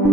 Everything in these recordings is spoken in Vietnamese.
Độ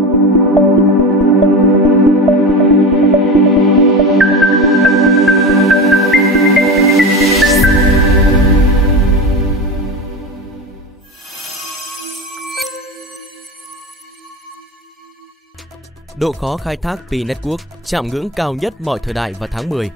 khó khai thác Pi Network chạm ngưỡng cao nhất mọi thời đại vào tháng 10.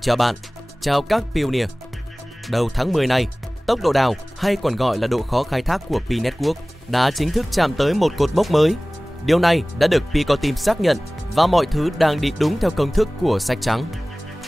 Chào bạn, chào các pioneer. Đầu tháng 10 này, tốc độ đào hay còn gọi là độ khó khai thác của Pi Network đã chính thức chạm tới một cột mốc mới. Điều này đã được Pico Team xác nhận và mọi thứ đang đi đúng theo công thức của sách trắng.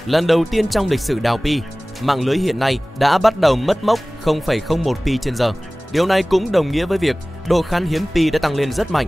Lần đầu tiên trong lịch sử đào Pi, mạng lưới hiện nay đã bắt đầu mất mốc 0,01 Pi trên giờ. Điều này cũng đồng nghĩa với việc độ khan hiếm Pi đã tăng lên rất mạnh.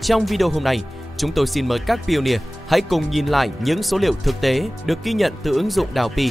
Trong video hôm nay, chúng tôi xin mời các pioneer hãy cùng nhìn lại những số liệu thực tế được ghi nhận từ ứng dụng đào Pi.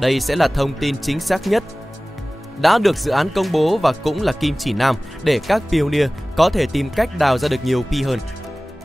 Đây sẽ là thông tin chính xác nhất đã được dự án công bố và cũng là kim chỉ nam để các pioneer có thể tìm cách đào ra được nhiều pi hơn.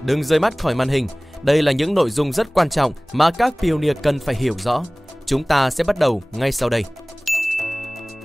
Đừng rời mắt khỏi màn hình, đây là những nội dung rất quan trọng mà các pioneer cần phải hiểu rõ. Chúng ta sẽ bắt đầu ngay sau đây.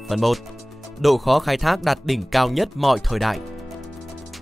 Phần 1. Độ khó khai thác đạt đỉnh cao nhất mọi thời đại.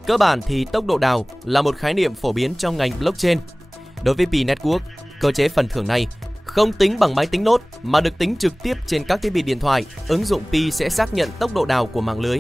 Cơ bản thì tốc độ đào là một khái niệm phổ biến trong ngành blockchain. Đối với Pi Network, cơ chế phần thưởng này không tính bằng máy tính nốt mà được tính trực tiếp trên các thiết bị điện thoại, ứng dụng Pi sẽ xác nhận tốc độ đào của mạng lưới.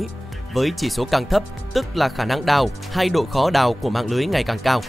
Với chỉ số càng thấp, tức là khả năng đào hay độ khó đào của mạng lưới ngày càng cao.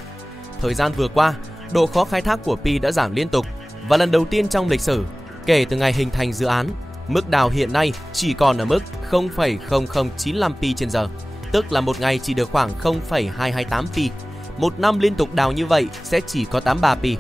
Thời gian vừa qua, độ khó khai thác của Pi đã giảm liên tục và lần đầu tiên trong lịch sử, kể từ ngày hình thành dự án, mức đào hiện nay chỉ còn ở mức 0,0095 pi trên giờ, tức là một ngày chỉ được khoảng 0,228 pi. Một năm liên tục đào như vậy sẽ chỉ có 83 pi.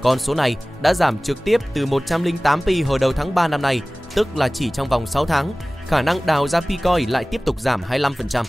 Con số này đã giảm trực tiếp từ 108 pi hồi đầu tháng 3 năm nay, tức là chỉ trong vòng 6 tháng, khả năng đào ra Picoin lại tiếp tục giảm 25%.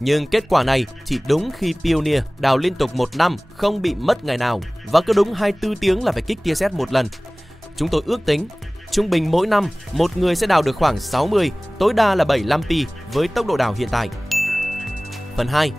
Nhưng kết quả này chỉ đúng khi Pioneer đào liên tục một năm không bị mất ngày nào và cứ đúng 24 tiếng là phải kích tia sét một lần. Chúng tôi ước tính trung bình mỗi năm một người sẽ đào được khoảng 60, tối đa là 75 pi với tốc độ đào hiện tại. Phần 2.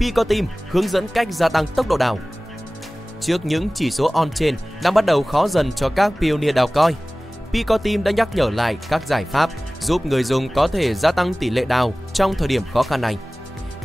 Pico Team hướng dẫn cách gia tăng tốc độ đào Trước những chỉ số on-chain đang bắt đầu khó dần cho các pioneer đào coi, Pico Team đã nhắc nhở lại các giải pháp giúp người dùng có thể gia tăng tỷ lệ đào trong thời điểm khó khăn này.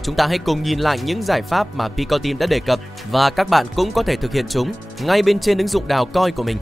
Chúng ta hãy cùng nhìn lại những giải pháp mà Pico Team đã đề cập và các bạn cũng có thể thực hiện chúng ngay bên trên ứng dụng đào coi của mình.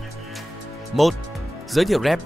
1. Giới thiệu rep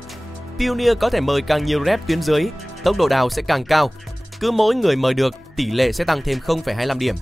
Pioneer có thể mời càng nhiều rep tuyến dưới, tốc độ đào sẽ càng cao. Cứ mỗi người mời được, tỷ lệ sẽ tăng thêm 0,25 điểm.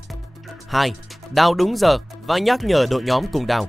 2 đào đúng giờ và nhắc nhở đội nhóm cùng đào.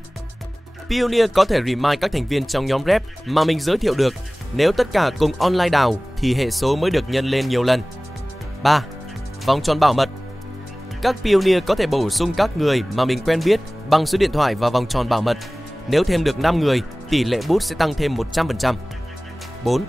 Pioneer có thể remind các thành viên trong nhóm rep mà mình giới thiệu được. Nếu tất cả cùng online đào thì hệ số mới được nhân lên nhiều lần. 3. Vòng tròn bảo mật Các Pioneer có thể bổ sung các người mà mình quen biết bằng số điện thoại vào vòng tròn bảo mật. Nếu thêm được 5 người, tỷ lệ boost sẽ tăng thêm 100%. 4.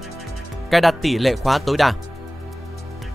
Cài đặt tỷ lệ khóa tối đa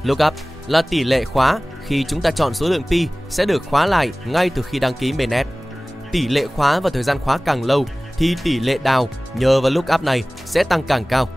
Lookup là tỷ lệ khóa khi chúng ta chọn số lượng pi sẽ được khóa lại ngay từ khi đăng ký mainnet. Tỷ lệ khóa và thời gian khóa càng lâu thì tỷ lệ đào nhờ vào lookup này sẽ tăng càng cao.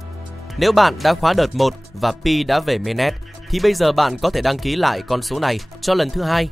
Nếu bạn đã khóa đợt 1 và pi đã về mainnet thì bây giờ bạn có thể đăng ký lại con số này cho lần thứ hai.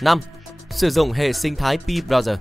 5. Sử dụng hệ sinh thái Pi Browser.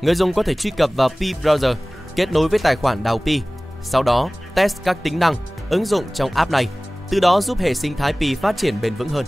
Người dùng có thể truy cập vào Pi Browser, kết nối với tài khoản đào Pi, sau đó test các tính năng, ứng dụng trong app này từ đó giúp hệ sinh thái Pi phát triển bền vững hơn.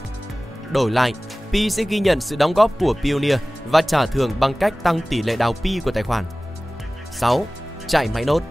Đổi lại, Pi sẽ ghi nhận sự đóng góp của Pioneer và trả thưởng bằng cách tăng tỷ lệ đào Pi của tài khoản. 6. Chạy máy nốt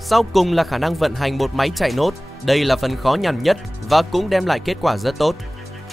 Sau cùng là khả năng vận hành một máy chạy nốt. Đây là phần khó nhằn nhất và cũng đem lại kết quả rất tốt.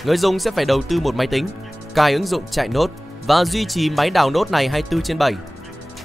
Người dùng sẽ phải đầu tư một máy tính, cài ứng dụng chạy nốt và duy trì máy đào nốt này 24 trên 7.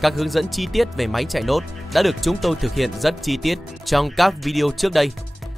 Các hướng dẫn chi tiết về máy chạy nốt đã được chúng tôi thực hiện rất chi tiết trong các video trước đây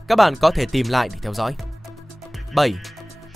các bạn có thể tìm lại để theo dõi. 7.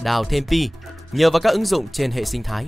Đào thêm pi nhờ vào các ứng dụng trên hệ sinh thái.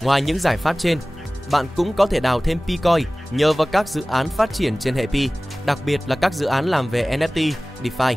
Ngoài những giải pháp trên, bạn cũng có thể đào thêm pi coin nhờ vào các dự án phát triển trên hệ pi, đặc biệt là các dự án làm về NFT, DeFi.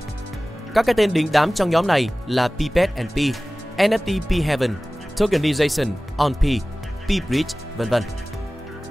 Các cái tên đính đám trong nhóm này là Pipet and P, NFT P Heaven, Tokenization on P, P Bridge, vân vân.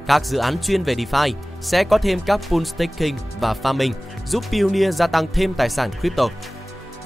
Các dự án chuyên về DeFi sẽ có thêm các pool staking và farming giúp Pioneer gia tăng thêm tài sản crypto.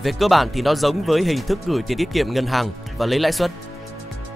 Về cơ bản thì nó giống với hình thức gửi tiền tiết kiệm ngân hàng và lấy lãi suất.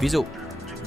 Ví dụ,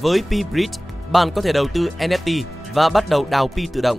với P-Bridge, bạn có thể đầu tư NFT và bắt đầu đào pi tự động.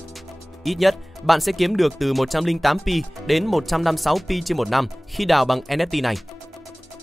Ít nhất, bạn sẽ kiếm được từ 108 pi đến 156 pi trên một năm khi đào bằng NFT này.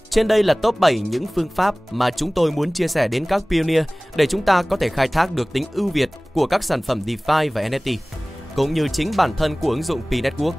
Trên đây là top 7 những phương pháp mà chúng tôi muốn chia sẻ đến các pioneer để chúng ta có thể khai thác được tính ưu việt của các sản phẩm DeFi và NFT, cũng như chính bản thân của ứng dụng P Network.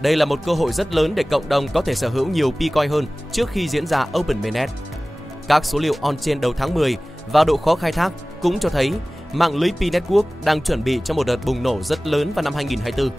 Đây là một cơ hội rất lớn để cộng đồng có thể sở hữu nhiều Bitcoin hơn trước khi diễn ra Open Mainnet. Các số liệu on-chain đầu tháng 10 và độ khó khai thác cũng cho thấy mạng lưới Pi Network đang chuẩn bị cho một đợt bùng nổ rất lớn vào năm 2024.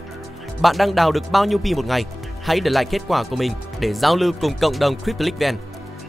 Bạn đang đào được bao nhiêu Pi một ngày? Hãy để lại kết quả của mình để giao lưu cùng cộng đồng Cryptolickven.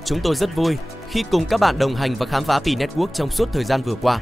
Chúng tôi rất vui khi cùng các bạn đồng hành và khám phá Pi Network trong suốt thời gian vừa qua.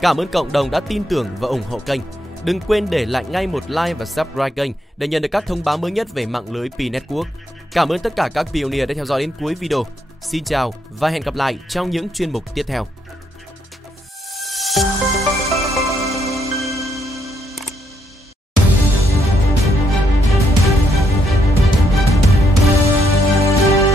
Cảm ơn cộng đồng đã tin tưởng và ủng hộ kênh. Đừng quên để lại ngay một like và subscribe kênh để nhận được các thông báo mới nhất về mạng lưới P Network. Cảm ơn tất cả các pioneer đã theo dõi đến cuối video. Xin chào và hẹn gặp lại trong những chuyên mục tiếp theo.